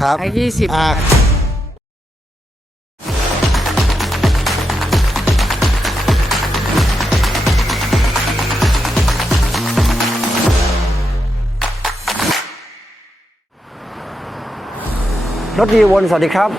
ครับขายยี่สิบอ่าบาทรถดีวนสวัสดีครับ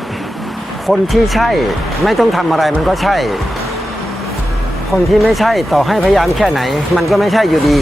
คนที่ใช่ไม่ต้องทำอะไรมันก็ใช่ คนที่ไม่ใช่ต่อให้พยายามแค่ไหน มันก็ไม่ใช่อยู่ดี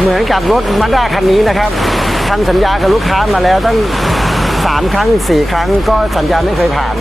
เหมือนกับรถมาด้าคันนี้นะครับทำสัญญากับลูกค้ามาแล้วตั้ง สามครั้งสี่ครั้งก็สัญญาไม่เคยผ่าน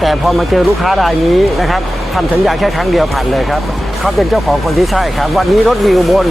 แต่พอมาเจอลูกค้ารายนี้นะครับทำสัญญาแค่ครั้งเดียวผ่านเลยครับเขาเป็นเจ้าของคนที่ใช่ครับ วันนี้รถดีอุบล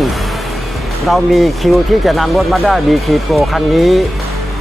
เรามีคิวที่จะนำรถมาด้าบีคีโปรคันนี้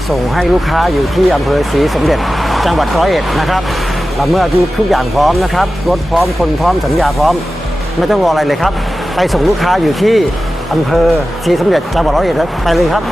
ส่งให้ลูกค้าอยู่ที่อำเภอศรีสมเด็จ จังหวัดร้อยเอ็ดนะครับเราเมื่อทุกอย่างพร้อมนะครับรถพร้อมคนพร้อมสัญญาพร้อม ไม่ต้องรออะไรเลยครับ ไปส่งลูกค้าอยู่ที่อำเภอศรีสมเด็จจังหวัดร้อยเอ็ดแล้วไปเลยครับ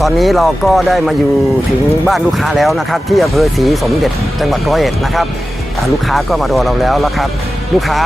ตอนนี้เราก็ได้มาอยู่ถึงบ้านลูกค้าแล้วนะครับ ที่อำเภอศรีสมเด็จจังหวัดร้อยเอ็ดนะครับอ่าลูกค้าก็มารอเราแล้วแล้วครับ ลูกค้า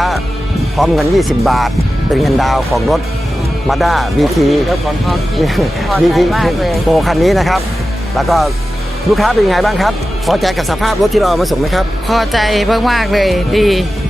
พร้อมเงิน 20 บาท เป็นเงินดาวน์ของรถมาด้าบีทีแล้วผ่อนพร้อมจริงพอบีใจทีมากเลยโปรคันนี้นะครับ แล้วก็ลูกค้าเป็นยังไงบ้างครับ พอใจกับสภาพรถที่เราเอามาส่งไหมครับ พอใจมากๆเลยดี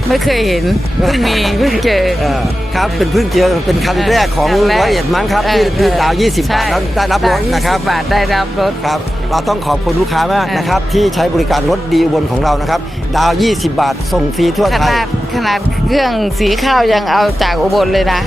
ไม่เคยเห็นเพิ่งมีเพิ่งเจอ เออครับเป็นเพิ่งเจอเป็นคันแรกของครั้งแรกร้อยเอ็ดมั้งครับที่ที่ดาว 20บาทแล้วได้รับรถนะครับดาว20บาทได้รับรถ ครับเราต้องขอบคุณลูกค้ามากเออ นะครับ ที่ใช้บริการรถดีอุบลของเรานะครับ ดาว 20 บาท ส่งฟรีทั่วขไทย นาดขนาดเครื่องสีข้าวยังเอาจากอุบลเลยนะ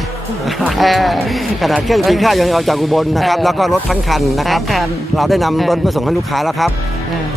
เออ ขนาดเครื่องตีข้าวยังเอาจากอุบลนะครับ เออแล้วก็รถทั้งคันนะครับ ทั้งคันเราได้นำเออรถมาส่งให้ลูกค้าแล้วครับ เออ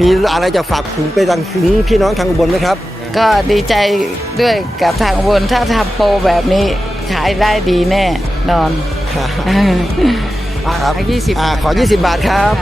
มีอะไรจะฝากถึงไปทางถึงพี่น้องทางอุบลไหมครับ ก็ดีใจด้วยกับทางอุบลถ้าทำโปรแบบนี้ขายได้ดีแน่นอน ครับขอ20อ่าบาทขอ 20 บาทครับ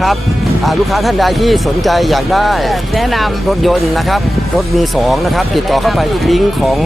ครับอ่า ลูกค้าท่านใดที่สนใจอยากได้แนะนรถยนต์นะครับ รถมือสองนะครับติดต่อเข้าไปที่ลิงก์ของ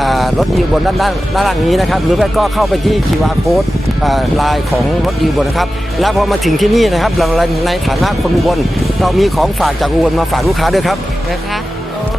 อารถดีบนด้านด้านด้านล่างนี้นะครับ หรือไม่ก็เข้าไปที่ QR code ไลน์ของรถดีบนนะครับ แล้วพอมาถึงที่นี่นะครับเราในฐานะคนอุบลเรามีของฝากจากอุบลมาฝากลูกค้าด้วยครับำนะคะ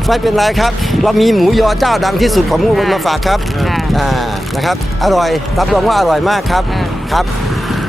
ไม่เป็นไรครับ เรามีหมูยอเจ้าดังที่สุดของอุบลมาฝากครับค่ะอ่านะครับ อร่อยรับรองว่าอร่อยมากครับอ่าครับ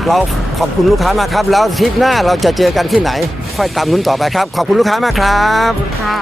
เรา ขอบคุณลูกค้ามากครับ แล้วทริปหน้าเราจะเจอกันที่ไหน ค่อยตามลุ้นต่อไปครับ ขอบคุณลูกค้ามากครับ ค่ะ